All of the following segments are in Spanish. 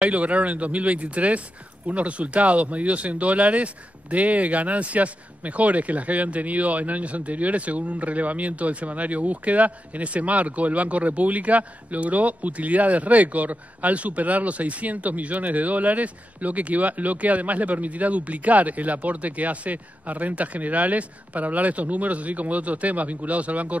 Ahí lograron en 2023 unos resultados medidos en dólares de ganancias mejores que las que habían tenido en años anteriores, según un relevamiento del semanario Búsqueda. En ese marco, el Banco República logró utilidades récord al superar los 600 millones de dólares, lo que, lo que además le permitirá duplicar el aporte que hace a rentas generales. Para hablar de estos números, así como de otros temas vinculados al Banco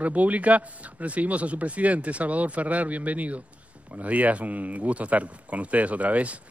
República, recibimos a su presidente, Salvador Ferrer. Bienvenido. Buenos días, un gusto estar con ustedes otra vez.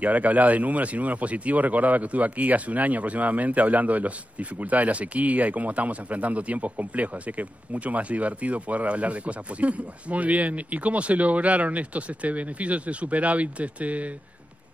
Y ahora que hablaba de números y números positivos, recordaba que estuve aquí hace un año aproximadamente hablando de las dificultades de la sequía y cómo estamos enfrentando tiempos complejos. Así que mucho más divertido poder hablar de cosas positivas. Muy bien. ¿Y cómo se lograron estos este, beneficios, este superávit este,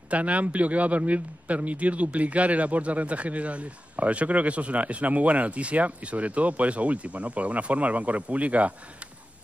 tan amplio que va a permitir, permitir duplicar el aporte de rentas generales? A ver, yo creo que eso es una, es una muy buena noticia y sobre todo por eso último, ¿no? Porque de alguna forma el Banco República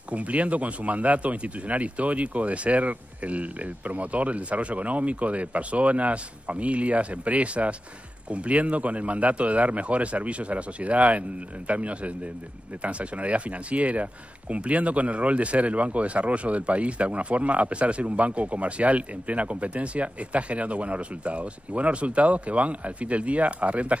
cumpliendo con su mandato institucional histórico de ser el, promotor del desarrollo económico de personas, familias, empresas, cumpliendo con el mandato de dar mejores servicios a la sociedad en, términos de, transaccionalidad financiera, cumpliendo con el rol de ser el banco de desarrollo del país de alguna forma, a pesar de ser un banco comercial en plena competencia, está generando buenos resultados. Y buenos resultados que van al fin del día a rentas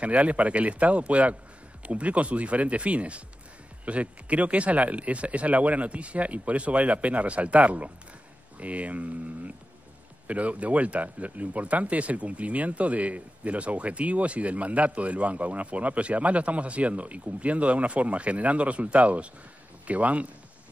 generales para que el Estado pueda cumplir con sus diferentes fines. Entonces, creo que esa es la, buena noticia y por eso vale la pena resaltarlo. Em, pero de vuelta, lo, importante es el cumplimiento de, los objetivos y del mandato del banco de alguna forma, pero si además lo estamos haciendo y cumpliendo de alguna forma, generando resultados que van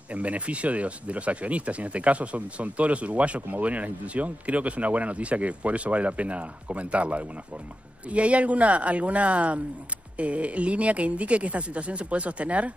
en beneficio de los, accionistas, y en este caso son, todos los uruguayos como dueños de la institución, creo que es una buena noticia que por eso vale la pena comentarla de alguna forma. ¿Y hay alguna, alguna eh, línea que indique que esta situación se puede sostener?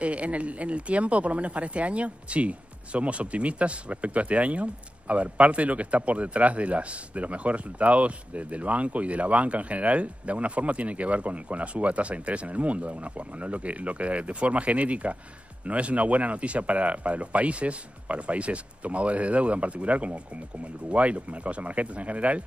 Eh, en, el, en el tiempo, por lo menos para este año? Sí, somos optimistas respecto a este año. A ver, parte de lo que está por detrás de, las, de los mejores resultados del banco y de la banca en general, de alguna forma tiene que ver con, la suba de tasa de interés en el mundo, de alguna forma. ¿no? Lo, que, lo que de forma genérica no es una buena noticia para, los países, para los países tomadores de deuda en particular, como, como, como el Uruguay, los mercados emergentes en general.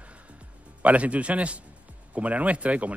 Para las instituciones como la nuestra y como,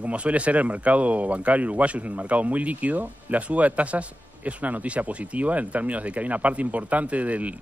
como suele ser el mercado bancario uruguayo, es un mercado muy líquido, la suba de tasas es una noticia positiva en términos de que hay una parte importante del,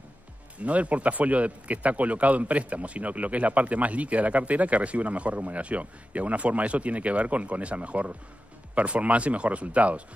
no del portafolio que está colocado en préstamos, sino lo que es la parte más líquida de la cartera que recibe una mejor remuneración. Y de alguna forma eso tiene que ver con, esa mejor performance y mejores resultados.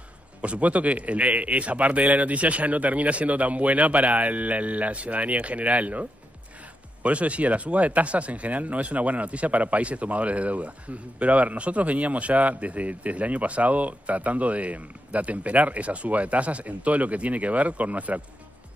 Por supuesto que... Eh, esa parte de la noticia ya no termina siendo tan buena para la ciudadanía en general, ¿no? Por eso decía, la suba de tasas en general no es una buena noticia para países tomadores de deuda. Pero a ver, nosotros veníamos ya desde, desde el año pasado tratando de, atemperar esa suba de tasas en todo lo que tiene que ver con nuestra,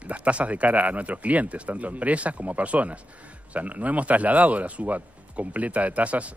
las tasas de cara a nuestros clientes, tanto empresas como personas. O sea, no, hemos trasladado la suba completa de tasas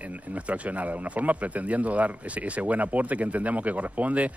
en, nuestro accionar de alguna forma, pretendiendo dar ese, buen aporte que entendemos que corresponde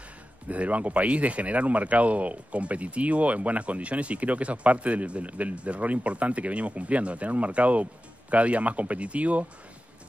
desde el Banco País, de generar un mercado competitivo en buenas condiciones y creo que eso es parte del, rol importante que venimos cumpliendo, de tener un mercado cada día más competitivo,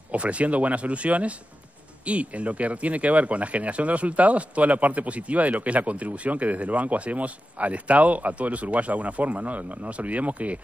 ofreciendo buenas soluciones y en lo que tiene que ver con la generación de resultados, toda la parte positiva de lo que es la contribución que desde el banco hacemos al Estado, a todos los uruguayos de alguna forma. no nos olvidemos que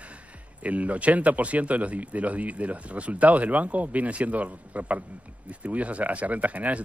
el 80% de los, de, los, de los resultados del banco vienen siendo distribuidos hacia, rentas generales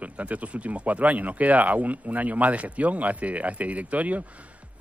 durante estos últimos cuatro años. Nos queda aún un año más de gestión a este, a este directorio,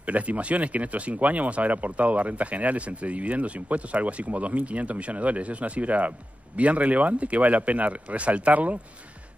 pero la estimación es que en estos cinco años vamos a haber aportado a rentas generales entre dividendos e impuestos algo así como 2.500 millones de dólares. Es una cifra bien relevante que vale la pena resaltarlo,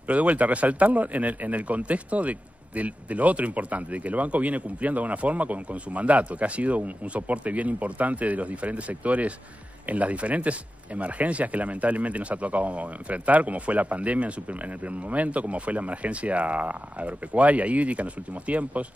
pero de vuelta, resaltarlo en el, en el contexto de de, lo otro importante, de que el banco viene cumpliendo de alguna forma con, su mandato, que ha sido un, soporte bien importante de los diferentes sectores en las diferentes emergencias que lamentablemente nos ha tocado enfrentar, como fue la pandemia en, el primer momento, como fue la emergencia agropecuaria, hídrica en los últimos tiempos,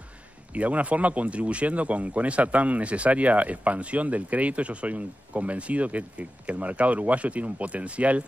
y de alguna forma contribuyendo con, esa tan necesaria expansión del crédito. Yo soy convencido que el mercado uruguayo tiene un potencial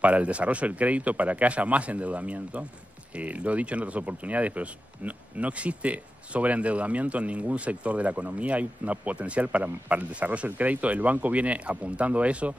para el desarrollo del crédito, para que haya más endeudamiento, eh, lo he dicho en otras oportunidades, pero no, existe sobreendeudamiento en ningún sector de la economía, hay un potencial para, el desarrollo del crédito, el banco viene apuntando a eso,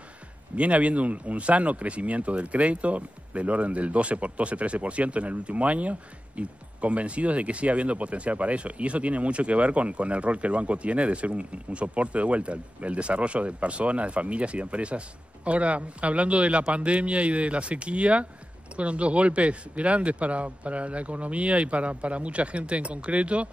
viene habiendo un, sano crecimiento del crédito, del orden del 12-13% en el último año, y convencidos de que sigue habiendo potencial para eso. Y eso tiene mucho que ver con, el rol que el banco tiene de ser un, soporte de vuelta, el desarrollo de personas, de familias y de empresas. Ahora, hablando de la pandemia y de la sequía, fueron dos golpes grandes para, la economía y para, mucha gente en concreto.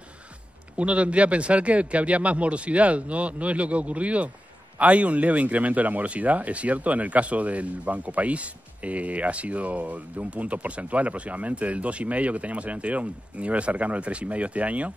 Uno tendría que pensar que, habría más morosidad, ¿no? ¿No es lo que ha ocurrido? Hay un leve incremento de la morosidad, es cierto, en el caso del Banco País eh, ha sido de un punto porcentual aproximadamente, del 2,5 que teníamos en el anterior, un nivel cercano al 3,5 este año.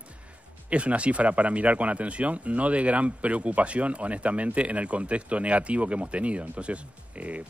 Es una cifra para mirar con atención, no de gran preocupación, honestamente, en el contexto negativo que hemos tenido. Entonces, eh,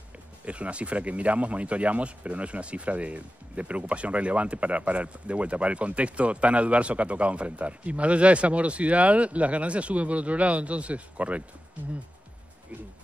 es una cifra que miramos, monitoreamos, pero no es una cifra de, preocupación relevante para, de vuelta, para el contexto tan adverso que ha tocado enfrentar. Y más allá de esa morosidad, las ganancias suben por otro lado, entonces. Correcto.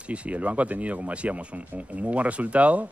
Sí, sí, el banco ha tenido, como decíamos, un, muy buen resultado,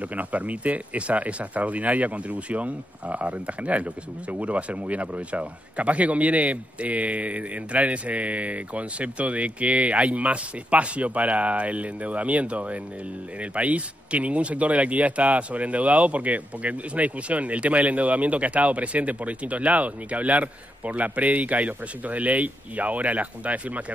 lo que nos permite esa, extraordinaria contribución a, renta general, lo que seguro va a ser muy bien aprovechado. Capaz que conviene eh, entrar en ese concepto de que hay más espacio para el endeudamiento en el, en el país que ningún sector de la actividad está sobreendeudado, porque, porque es una discusión, el tema del endeudamiento que ha estado presente por distintos lados, ni que hablar por la prédica y los proyectos de ley y ahora la junta de firmas que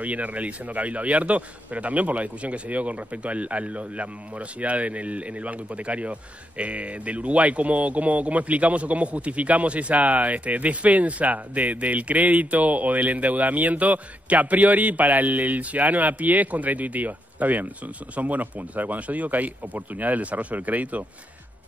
viene realizando Cabildo Abierto, pero también por la discusión que se dio con respecto a la morosidad en el, en el banco hipotecario eh, del Uruguay. ¿Cómo, ¿Cómo, cómo, explicamos o cómo justificamos esa este, defensa del crédito o del endeudamiento que a priori para el ciudadano a pie es contraintuitiva? Está bien, son, buenos puntos. cuando yo digo que hay oportunidad del desarrollo del crédito,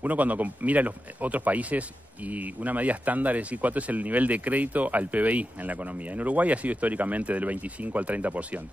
uno cuando mira los otros países y una medida estándar es decir cuánto es el nivel de crédito al PBI en la economía. En Uruguay ha sido históricamente del 25 al 30%.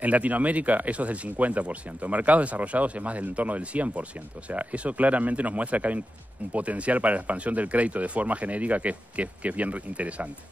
En Latinoamérica eso es del 50%. En mercados desarrollados es más del entorno del 100%. O sea, eso claramente nos muestra que hay un, potencial para la expansión del crédito de forma genérica que es bien interesante.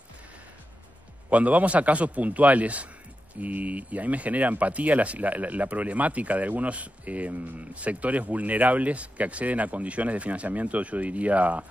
Cuando vamos a casos puntuales y, a mí me genera empatía la, problemática de algunos em, sectores vulnerables que acceden a condiciones de financiamiento, yo diría,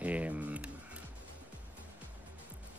em,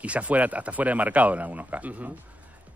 quizás fuera, hasta fuera de mercado en algunos casos.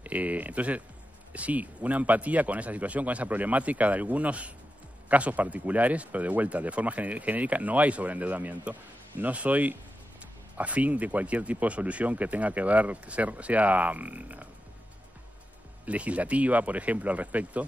Eh, entonces, sí, una empatía con esa situación, con esa problemática de algunos casos particulares, pero de vuelta, de forma genérica, no hay sobreendeudamiento. No soy afín de cualquier tipo de solución que tenga que ver, que sea legislativa, por ejemplo, al respecto.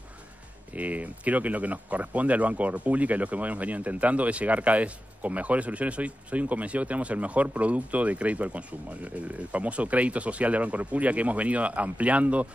Eh, creo que lo que nos corresponde al Banco de República y lo que hemos venido intentando es llegar cada vez con mejores soluciones. Soy, soy un convencido que tenemos el mejor producto de crédito al consumo, el, famoso crédito social del Banco de República que hemos venido ampliando.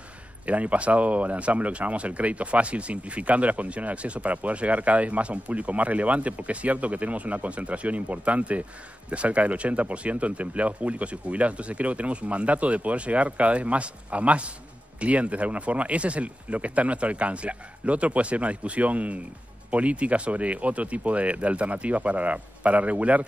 El año pasado lanzamos lo que llamamos el crédito fácil, simplificando las condiciones de acceso para poder llegar cada vez más a un público más relevante, porque es cierto que tenemos una concentración importante de cerca del 80% entre empleados públicos y jubilados. Entonces creo que tenemos un mandato de poder llegar cada vez más a más clientes de alguna forma. Ese es lo que está en nuestro alcance. Lo otro puede ser una discusión política sobre otro tipo de, alternativas para, para regular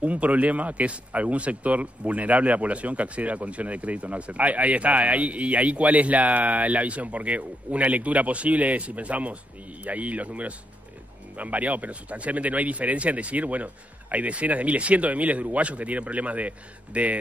un problema que es algún sector vulnerable de la población que accede a condiciones de crédito no accede. Ahí, está, ahí, y ahí cuál es la, visión, porque una lectura posible, si pensamos, y ahí los números eh, han variado, pero sustancialmente no hay diferencia en decir, bueno, hay decenas de miles, cientos de miles de uruguayos que tienen problemas de,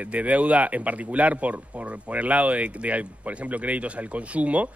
deuda, en particular por, por, el lado de, por ejemplo, créditos al consumo.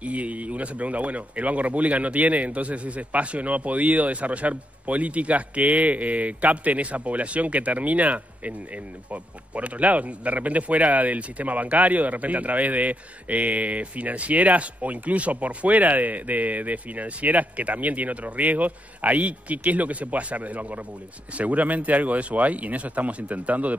Y uno se pregunta, bueno, el Banco República no tiene, entonces ese espacio no ha podido desarrollar políticas que eh, capten esa población que termina en, por, otros lados, de repente fuera del sistema bancario, de repente a través de eh, financieras o incluso por fuera de, financieras que también tiene otros riesgos. Ahí, ¿qué, es lo que se puede hacer desde el Banco República? Seguramente algo de eso hay y en eso estamos intentando de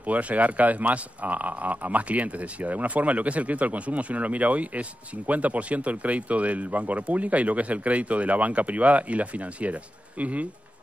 poder llegar cada vez más a, más clientes. Decía, de alguna forma lo que es el crédito al consumo, si uno lo mira hoy, es 50% el crédito del Banco República y lo que es el crédito de la banca privada y las financieras.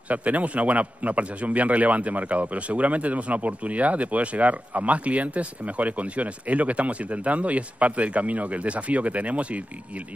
O sea, tenemos una buena una participación bien relevante en mercado, pero seguramente tenemos una oportunidad de poder llegar a más clientes en mejores condiciones. Es lo que estamos intentando y es parte del camino, que el desafío que tenemos y,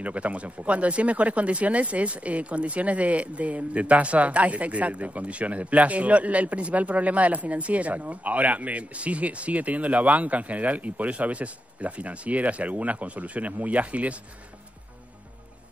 lo que estamos enfocando. Cuando decís mejores condiciones, es eh, condiciones de... De, tasa, de, condiciones de plazo. es el principal problema de la financiera, ¿no? Ahora, me... sigue, sigue teniendo la banca en general y por eso a veces las financieras y algunas con soluciones muy ágiles,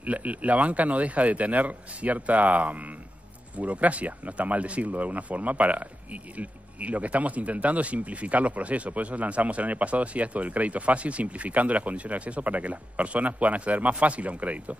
la banca no deja de tener cierta mm, burocracia, no está mal decirlo de alguna forma, para, y, lo que estamos intentando es simplificar los procesos. Por eso lanzamos el año pasado, decía esto del crédito fácil, simplificando las condiciones de acceso para que las personas puedan acceder más fácil a un crédito.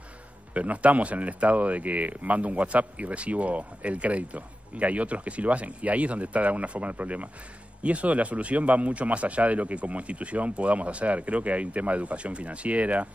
Pero no estamos en el estado de que mando un WhatsApp y recibo el crédito, que hay otros que sí lo hacen. Y ahí es donde está de alguna forma el problema. Y eso, la solución va mucho más allá de lo que como institución podamos hacer. Creo que hay un tema de educación financiera,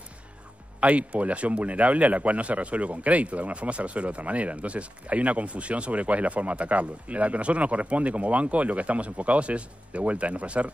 hay población vulnerable a la cual no se resuelve con crédito, de alguna forma se resuelve de otra manera. Entonces hay una confusión sobre cuál es la forma de atacarlo. En la que a nosotros nos corresponde como banco, lo que estamos enfocados es, de vuelta, en ofrecer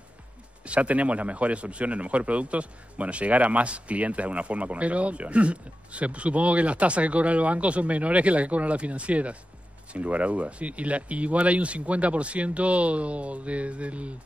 ya tenemos las mejores soluciones, los mejores productos, bueno, llegar a más clientes de alguna forma con nuestras Pero soluciones, se- supongo que las tasas que cobra el banco son menores que las que cobran las financieras. sin lugar a dudas. Y, y la- y igual hay un 50% de- del,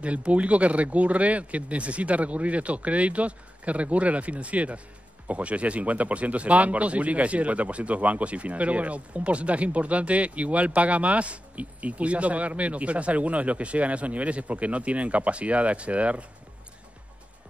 del público que recurre, que necesita recurrir a estos créditos, que recurre a las financieras. Ojo, yo decía 50% es el Bancos banco y pública y financieras. 50% es bancos y financieras. Pero bueno, un porcentaje importante igual paga más. y, y pudiendo quizás, pagar menos, y quizás pero- algunos de los que llegan a esos niveles es porque no tienen capacidad de acceder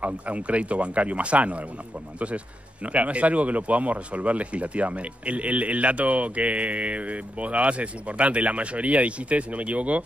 a, un- a un crédito bancario más sano de alguna forma. Entonces, no, Claro, no es eh, algo que lo podamos resolver legislativamente. El, el- el dato que vos dabas es importante. La mayoría, dijiste, si no me equivoco,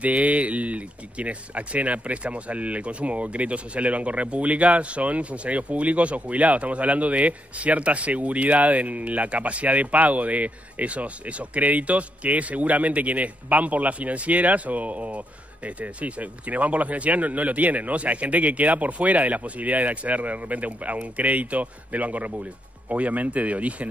de quienes acceden a préstamos al consumo crédito social del Banco República son funcionarios públicos o jubilados. Estamos hablando de cierta seguridad en la capacidad de pago de esos, esos créditos que seguramente quienes van por las financieras o... o, este, sí, se- quienes van por las financieras no, no lo tienen, ¿no? O sea, hay gente que queda por fuera de las posibilidades de acceder de repente a un, a un crédito del Banco República. Obviamente, de origen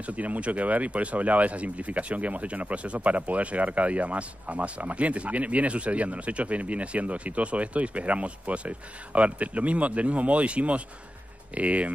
eso tiene mucho que ver y por eso hablaba de esa simplificación que hemos hecho en el proceso para poder llegar cada día más a más, a más clientes. Y viene, viene sucediendo, en los hechos viene, viene siendo exitoso esto y esperamos poder seguir. A ver, de- lo mismo, del mismo modo hicimos eh,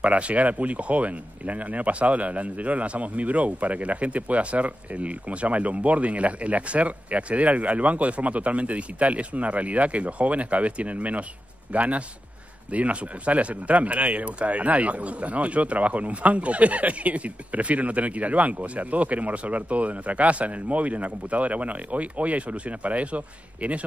para llegar al público joven. El año, pasado, el año anterior, lanzamos Mi Bro para que la gente pueda hacer el, ¿cómo se llama? El onboarding, el, el acceder, al banco de forma totalmente digital. Es una realidad que los jóvenes cada vez tienen menos ganas de ir a una sucursal y hacer un trámite. A nadie le gusta ir A nadie le gusta, ¿no? Yo trabajo en un banco, pero prefiero no tener que ir al banco. O sea, todos queremos resolver todo de nuestra casa, en el móvil, en la computadora. Bueno, hoy, hoy hay soluciones para eso. En eso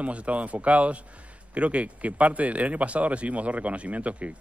hemos estado enfocados. Creo que, que parte del año pasado recibimos dos reconocimientos que,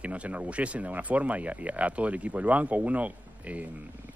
que nos enorgullecen de alguna forma y a, y a todo el equipo del banco. Uno eh,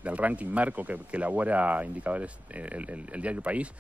del ranking Merco que, que elabora indicadores eh, el, el- el diario País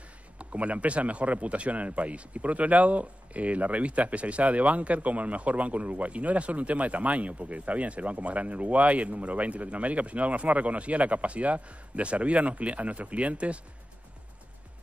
como la empresa de mejor reputación en el país. Y por otro lado, eh, la revista especializada de Banker como el mejor banco en Uruguay. Y no era solo un tema de tamaño, porque está bien, es el banco más grande en Uruguay, el número 20 en Latinoamérica, pero sino de alguna forma reconocía la capacidad de servir a, nuestros clientes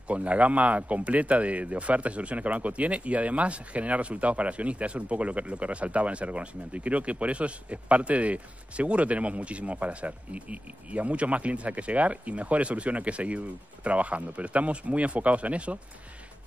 con la gama completa de, de ofertas y soluciones que el banco tiene y además generar resultados para accionistas. Eso es un poco lo que, lo que resaltaba en ese reconocimiento. Y creo que por eso es, es parte de... Seguro tenemos muchísimo para hacer y, y- y a muchos más clientes hay que llegar y mejores soluciones hay que seguir trabajando. Pero estamos muy enfocados en eso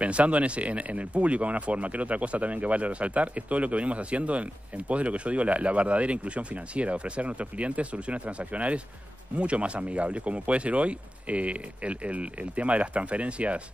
pensando en, ese, en, el público de una forma, que era otra cosa también que vale resaltar, es todo lo que venimos haciendo en, en pos de lo que yo digo, la, verdadera inclusión financiera, ofrecer a nuestros clientes soluciones transaccionales mucho más amigables, como puede ser hoy eh, el, tema de las transferencias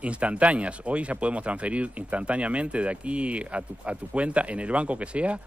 instantáneas. Hoy ya podemos transferir instantáneamente de aquí a tu, a tu cuenta en el banco que sea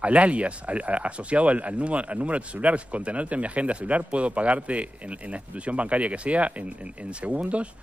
al alias, al- asociado al, número, al número de tu celular. Con tenerte en mi agenda celular puedo pagarte en, en la institución bancaria que sea en segundos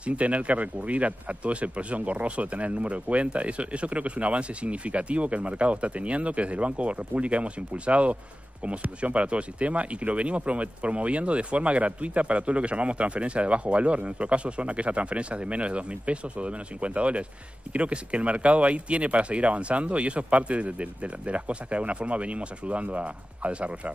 sin tener que recurrir a, todo ese proceso engorroso de tener el número de cuenta. Eso, eso creo que es un avance significativo que el mercado está teniendo, que desde el Banco República hemos impulsado como solución para todo el sistema y que lo venimos promo- promoviendo de forma gratuita para todo lo que llamamos transferencias de bajo valor. En nuestro caso son aquellas transferencias de menos de 2 mil pesos o de menos 50 dólares. Y creo que, el mercado ahí tiene para seguir avanzando y eso es parte de, de- de- de las cosas que de alguna forma venimos ayudando a, a desarrollar.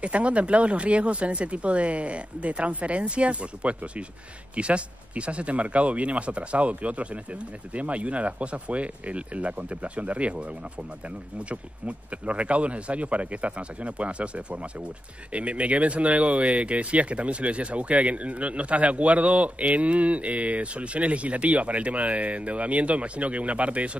¿Están contemplados los riesgos en ese tipo de, de transferencias? Sí, por supuesto, sí. Quizás, quizás este mercado viene más atrasado que otros en este, en este tema y una de las cosas fue el- la contemplación de riesgo de alguna forma, tener mucho, mu- los recaudos necesarios para que estas transacciones puedan hacerse de forma segura. Eh, me, quedé pensando en algo que, decías, que también se lo decías a búsqueda, que no, estás de acuerdo en eh, soluciones legislativas para el tema de endeudamiento. Imagino que una parte de eso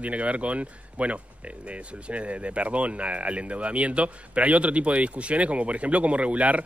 tiene que ver con, bueno, eh, soluciones de, perdón al endeudamiento, pero hay otro tipo de discusiones, como por ejemplo, cómo regular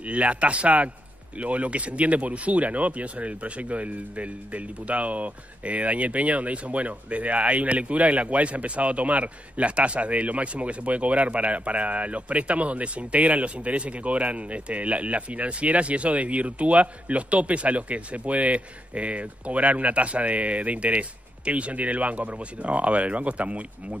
la tasa lo que se entiende por usura, ¿no? Pienso en el proyecto del, del- diputado eh, Daniel Peña, donde dicen, bueno, desde hay una lectura en la cual se ha empezado a tomar las tasas de lo máximo que se puede cobrar para, para los préstamos, donde se integran los intereses que cobran este, la- las financieras y eso desvirtúa los topes a los que se puede eh, cobrar una tasa de interés. ¿Qué visión tiene el banco a propósito? No, a ver, el banco está muy, muy,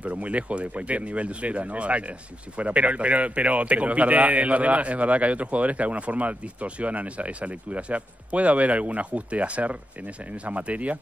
pero muy lejos de cualquier De- nivel de de- usura, ¿no? exacto. Eh, Si, si fuera por pero, pero, pero te Pero compite es verdad, es, verdad, demás. es verdad que hay otros jugadores que de alguna forma distorsionan esa, esa lectura. O sea, puede haber algún ajuste a hacer en esa, en esa materia.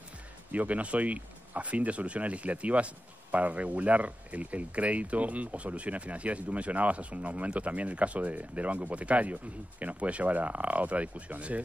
Digo que no soy afín de soluciones legislativas para regular el, el crédito o soluciones financieras. Y tú mencionabas hace unos momentos también el caso de- del banco hipotecario, que nos puede llevar a, a otra discusión. Sí.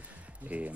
Eh,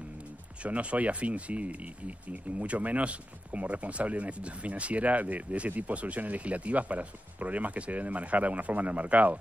yo no soy afín, sí, y, mucho menos como responsable de una institución financiera de, ese tipo de soluciones legislativas para problemas que se deben de manejar de alguna forma en el mercado.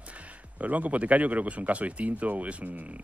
Pero el banco hipotecario creo que es un caso distinto, es un...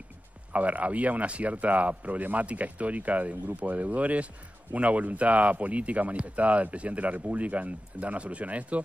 A ver, había una cierta problemática histórica de un grupo de deudores, una voluntad política manifestada del presidente de la República en, dar una solución a esto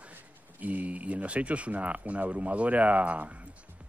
y, en los hechos una, una abrumadora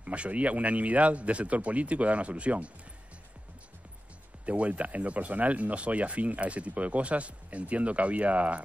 mayoría, unanimidad del sector político de dar una solución. De vuelta, en lo personal no soy afín a ese tipo de cosas, entiendo que había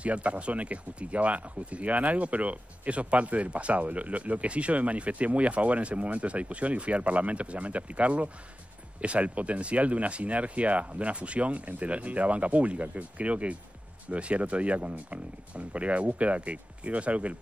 ciertas razones que justificaban, justificaban algo, pero eso es parte del pasado. Lo, que sí yo me manifesté muy a favor en ese momento de esa discusión y fui al Parlamento especialmente a explicarlo, es al potencial de una sinergia, de una fusión entre la, banca pública, que creo que lo decía el otro día con, el colega de búsqueda, que creo que es algo que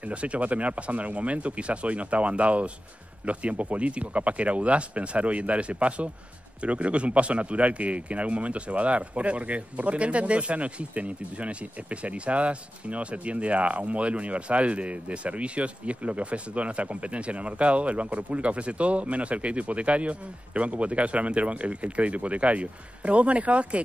en los hechos va a terminar pasando en algún momento, quizás hoy no estaban dados los tiempos políticos, capaz que era audaz pensar hoy en dar ese paso, pero creo que es un paso natural que, en algún momento se va a dar. ¿Por, qué? Porque en el mundo ya no existen instituciones especializadas, sino se tiende a, un modelo universal de, servicios y es lo que ofrece toda nuestra competencia en el mercado. El Banco República ofrece todo, menos el crédito hipotecario. Mm. El Banco Hipotecario solamente el, crédito hipotecario. Pero vos manejabas que,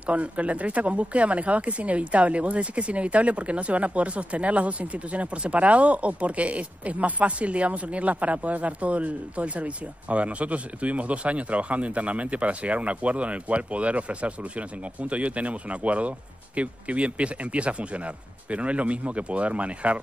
con, la entrevista con búsqueda, manejabas que es inevitable. ¿Vos decís que es inevitable porque no se van a poder sostener las dos instituciones por separado o porque es, más fácil, digamos, unirlas para poder dar todo el, todo el servicio? A ver, nosotros estuvimos dos años trabajando internamente para llegar a un acuerdo en el cual poder ofrecer soluciones en conjunto y hoy tenemos un acuerdo que, bien empieza, a funcionar, pero no es lo mismo que poder manejar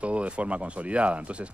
todo de forma consolidada. Entonces,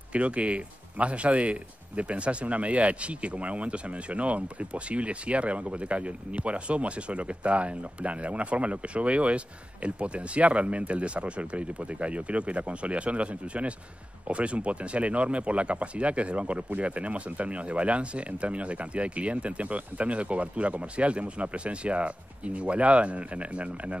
creo que más allá de, de pensarse en una medida de chique, como en algún momento se mencionó, el posible cierre del banco hipotecario, ni por asomo es eso lo que está en los planes. De alguna forma lo que yo veo es el potenciar realmente el desarrollo del crédito hipotecario. Creo que la consolidación de las instituciones ofrece un potencial enorme por la capacidad que desde el Banco República tenemos en términos de balance, en términos de cantidad de clientes, en, términos de cobertura comercial. Tenemos una presencia inigualada en el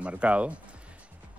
mercado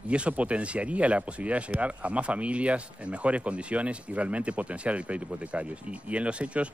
y eso potenciaría la posibilidad de llegar a más familias en mejores condiciones y realmente potenciar el crédito hipotecario. Y, en los hechos,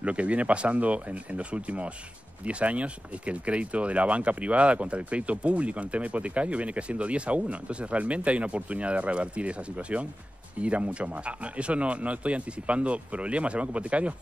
lo que viene pasando en, los últimos 10 años es que el crédito de la banca privada contra el crédito público en el tema hipotecario viene creciendo 10 a 1. Entonces realmente hay una oportunidad de revertir esa situación y ir a mucho más. Ah, ah. Eso no, no estoy anticipando problemas. El banco hipotecario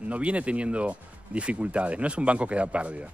no viene teniendo dificultades, no es un banco que da pérdida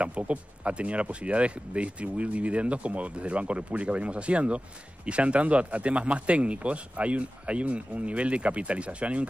tampoco ha tenido la posibilidad de, distribuir dividendos como desde el Banco República venimos haciendo. Y ya entrando a, temas más técnicos, hay un, hay un, nivel de capitalización, hay un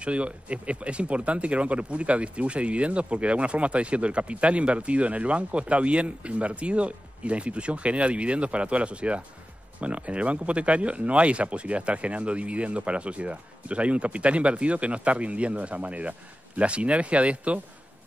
yo digo, es, importante que el Banco República distribuya dividendos porque de alguna forma está diciendo el capital invertido en el banco está bien invertido y la institución genera dividendos para toda la sociedad. Bueno, en el banco hipotecario no hay esa posibilidad de estar generando dividendos para la sociedad. Entonces hay un capital invertido que no está rindiendo de esa manera. La sinergia de esto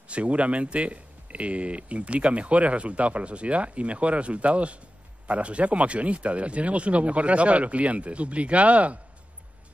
seguramente eh, implica mejores resultados para la sociedad y mejores resultados para la sociedad como accionista. De la ¿Y tenemos una burocracia para los clientes. duplicada?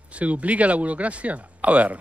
¿Se duplica la burocracia? A ver,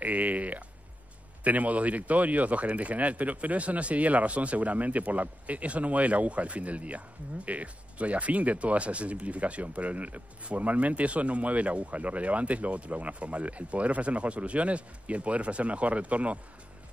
eh, tenemos dos directorios, dos gerentes generales, pero, pero eso no sería la razón seguramente por la... E, eso no mueve la aguja al fin del día. Eh, estoy a fin de toda esa simplificación, pero formalmente eso no mueve la aguja. Lo relevante es lo otro de alguna forma, el poder ofrecer mejores soluciones y el poder ofrecer mejor retorno.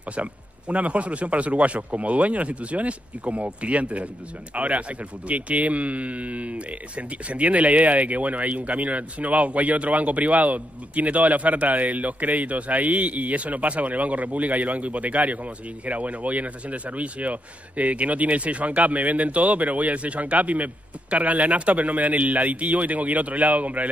O sea, una mejor solución para los uruguayos como dueños de las instituciones y como clientes de las instituciones. Ahora, es el futuro. Que, mm, eh, se, entiende la idea de que bueno hay un camino, si no va a cualquier otro banco privado, tiene toda la oferta de los créditos ahí y eso no pasa con el Banco República y el Banco Hipotecario, como si dijera, bueno, voy a una estación de servicio eh, que no tiene el sello ANCAP, me venden todo, pero voy al sello ANCAP y me cargan la nafta, pero no me dan el aditivo y tengo que ir a otro lado a comprar el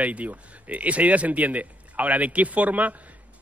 aditivo. Eh, esa idea se entiende. Ahora, ¿de qué forma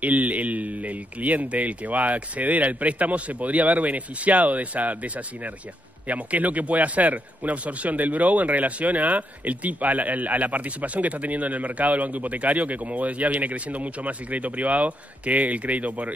el, cliente, el que va a acceder al préstamo, se podría haber beneficiado de esa, de esa sinergia. Digamos, ¿qué es lo que puede hacer una absorción del Bro en relación a, el tip, a, la, participación que está teniendo en el mercado del banco hipotecario, que como vos decías, viene creciendo mucho más el crédito privado que el crédito por,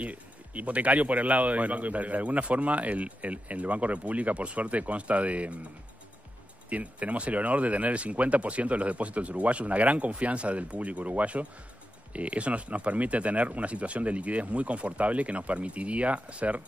hipotecario por el lado del banco hipotecario? De, alguna forma, el, Banco República, por suerte, consta de... tenemos el honor de tener el 50% de los depósitos uruguayos, una gran confianza del público uruguayo, eh, eso nos, permite tener una situación de liquidez muy confortable que nos permitiría ser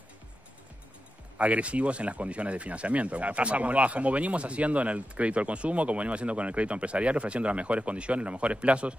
agresivos en las condiciones de financiamiento. como, venimos haciendo en el crédito al consumo, como venimos haciendo con el crédito empresarial, ofreciendo las mejores condiciones, los mejores plazos.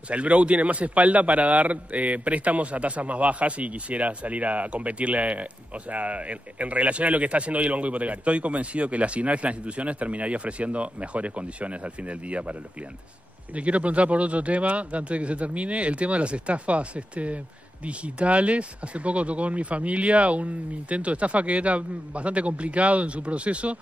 O sea, el Brow tiene más espalda para dar eh, préstamos a tasas más bajas si quisiera salir a competirle, o sea, en, relación a lo que está haciendo hoy el Banco Hipotecario. Estoy convencido que la sinergia de las instituciones terminaría ofreciendo mejores condiciones al fin del día para los clientes. Le quiero preguntar por otro tema, antes de que se termine, el tema de las estafas este, digitales. Hace poco tocó en mi familia un intento de estafa que era bastante complicado en su proceso,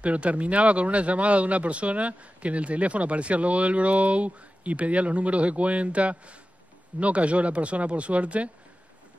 pero terminaba con una llamada de una persona que en el teléfono aparecía el logo del Bro y pedía los números de cuenta. No cayó la persona por suerte,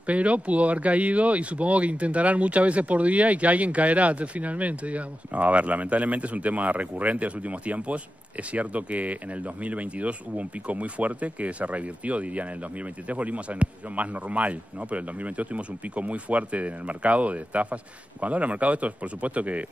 pero pudo haber caído y supongo que intentarán muchas veces por día y que alguien caerá finalmente, digamos. No, a ver, lamentablemente es un tema recurrente en los últimos tiempos. Es cierto que en el 2022 hubo un pico muy fuerte que se revirtió, diría, en el 2023 volvimos a una situación más normal, ¿no? Pero en el 2022 tuvimos un pico muy fuerte en el mercado de estafas. Cuando hablo del mercado, esto es por supuesto que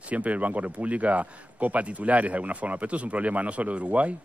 siempre el Banco República copa titulares de alguna forma, pero esto es un problema no solo de Uruguay,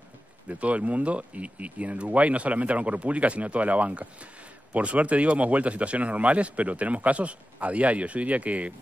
de todo el mundo, y, en el Uruguay no solamente el Banco República, sino toda la banca. Por suerte, digo, hemos vuelto a situaciones normales, pero tenemos casos a diario. Yo diría que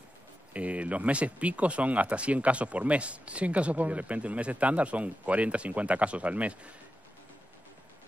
eh, los meses picos son hasta 100 casos por mes. 100 casos por mes. De repente, el mes estándar son 40, 50 casos al mes.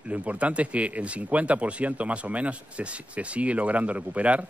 Lo importante es que el 50% más o menos se, sigue logrando recuperar.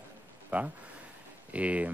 Eh,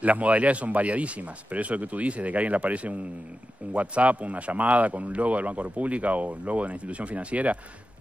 las modalidades son variadísimas, pero eso que tú dices, de que a alguien le aparece un, WhatsApp, una llamada con un logo del Banco República o logo de una institución financiera,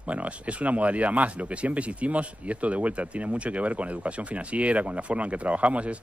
bueno, es, una modalidad más. Lo que siempre insistimos, y esto de vuelta tiene mucho que ver con educación financiera, con la forma en que trabajamos, es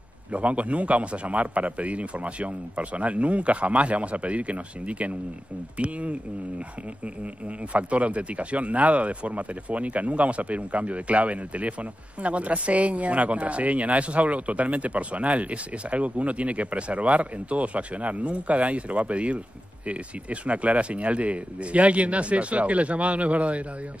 los bancos nunca vamos a llamar para pedir información personal, nunca jamás le vamos a pedir que nos indiquen un, PIN, un, factor de autenticación, nada de forma telefónica, nunca vamos a pedir un cambio de clave en el teléfono. Una contraseña. Una contraseña, nada, eso es algo totalmente personal, es, algo que uno tiene que preservar en todo su accionar, nunca nadie se lo va a pedir, eh, es una clara señal de... si alguien hace eso es que la llamada no es verdadera, digamos.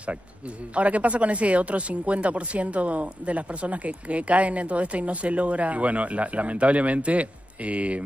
Exacto. Ahora, ¿qué pasa con ese otro 50% de las personas que, que, caen en todo esto y no se logra... Y bueno, lamentablemente, eh,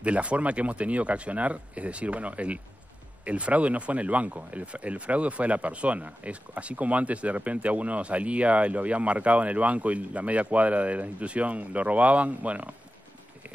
de la forma que hemos tenido que accionar, es decir, bueno, el, fraude no fue en el banco, el, fraude fue a la persona. Es, así como antes de repente a uno salía y lo habían marcado en el banco y la media cuadra de la institución lo robaban, bueno,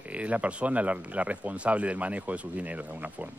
es la persona la, responsable del manejo de sus dineros de alguna forma.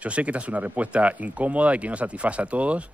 Yo sé que esta es una respuesta incómoda y que no satisface a todos,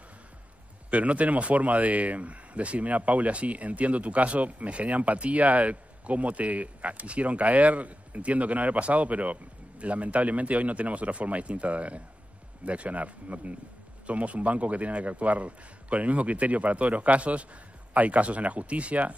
pero no tenemos forma de decir, mira, Paula, sí, entiendo tu caso, me genera empatía, cómo te hicieron caer, entiendo que no había pasado, pero lamentablemente hoy no tenemos otra forma distinta de, accionar. somos un banco que tiene que actuar con el mismo criterio para todos los casos. Hay casos en la justicia.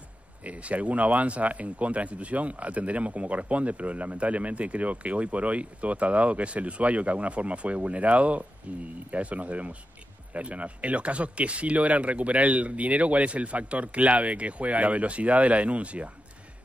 Eh, si alguno avanza en contra de la institución, atenderemos como corresponde, pero lamentablemente creo que hoy por hoy todo está dado, que es el usuario que de alguna forma fue vulnerado y a eso nos debemos reaccionar. En los casos que sí logran recuperar el dinero, ¿cuál es el factor clave que juega? La velocidad de la denuncia.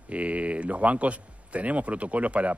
Eh, los bancos tenemos protocolos para,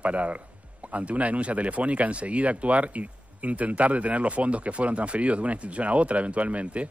ante una denuncia telefónica, enseguida actuar y intentar detener los fondos que fueron transferidos de una institución a otra eventualmente.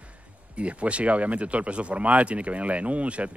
Y después llega obviamente todo el proceso formal, tiene que venir la denuncia.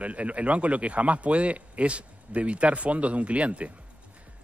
El, banco lo que jamás puede es debitar fondos de un cliente.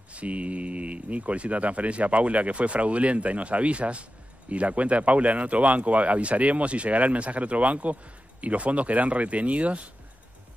Si Nico le hiciste una transferencia a Paula que fue fraudulenta y nos avisas, y la cuenta de Paula en otro banco, avisaremos y llegará el mensaje al otro banco y los fondos quedarán retenidos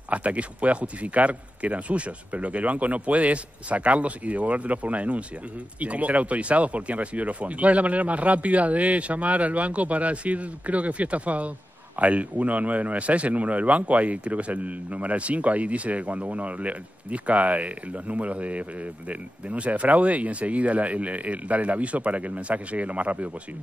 hasta que ellos pueda justificar que eran suyos. Pero lo que el banco no puede es sacarlos y devolvértelos por una denuncia. ¿Y que ser autorizados por quien recibió los fondos. ¿Y cuál es la manera más rápida de llamar al banco para decir, creo que fui estafado? Al 1996, el número del banco, ahí creo que es el numeral 5, ahí dice cuando uno le, disca eh, los números de, denuncia de fraude y enseguida dar el aviso para que el mensaje llegue lo más rápido posible.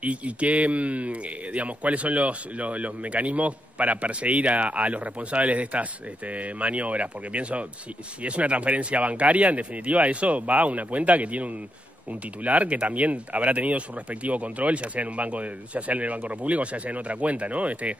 ¿Y, qué, mm, eh, digamos, cuáles son los, los, mecanismos para perseguir a, los responsables de estas este, maniobras? Porque pienso, si, si es una transferencia bancaria, en definitiva, eso va a una cuenta que tiene un un titular que también habrá tenido su respectivo control, ya sea en un banco, ya sea en el Banco Repúblico, o ya sea en otra cuenta, ¿no? Este,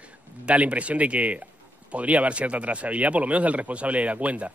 da la impresión de que podría haber cierta trazabilidad, por lo menos del responsable de la cuenta.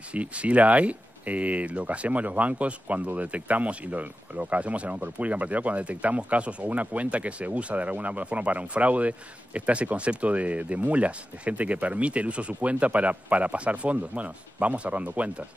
Sí, sí la hay, eh, lo que hacemos los bancos cuando detectamos, y lo, que hacemos en el Banco República en particular, cuando detectamos casos o una cuenta que se usa de alguna forma para un fraude, está ese concepto de, mulas, de gente que permite el uso de su cuenta para, para pasar fondos. Bueno, vamos cerrando cuentas.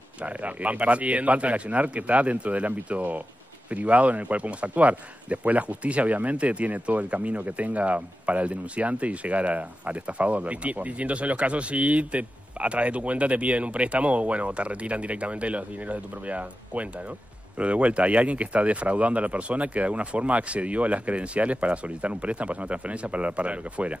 Van parte del accionar que está dentro del ámbito privado en el cual podemos actuar. Después la justicia, obviamente, tiene todo el camino que tenga para el denunciante y llegar al estafador. Distintos son los casos si te a través de tu cuenta te piden un préstamo o bueno, te retiran directamente los dineros de tu propia cuenta, ¿no? Pero de vuelta, hay alguien que está defraudando a la persona que de alguna forma accedió a las credenciales para solicitar un préstamo, para hacer una transferencia, para, para lo que fuera.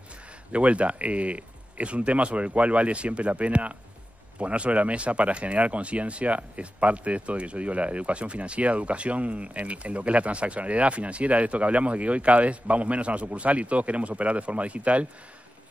De vuelta, eh, es un tema sobre el cual vale siempre la pena poner sobre la mesa para generar conciencia, es parte de esto de que yo digo, la educación financiera, educación en, en, lo que es la transaccionalidad financiera, de esto que hablamos de que hoy cada vez vamos menos a la sucursal y todos queremos operar de forma digital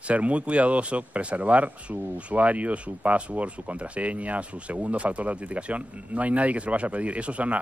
ser muy cuidadoso, preservar su usuario, su password, su contraseña, su segundo factor de autenticación. No hay nadie que se lo vaya a pedir. Eso son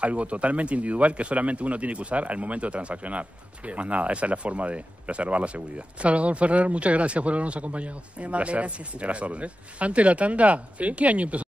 algo totalmente individual que solamente uno tiene que usar al momento de transaccionar. Bien. Más nada, esa es la forma de preservar la seguridad. Salvador Ferrer, muchas gracias por habernos acompañado. Muy amable, placer. gracias. Las órdenes. Ante la tanda, ¿Sí? ¿en qué año empezó?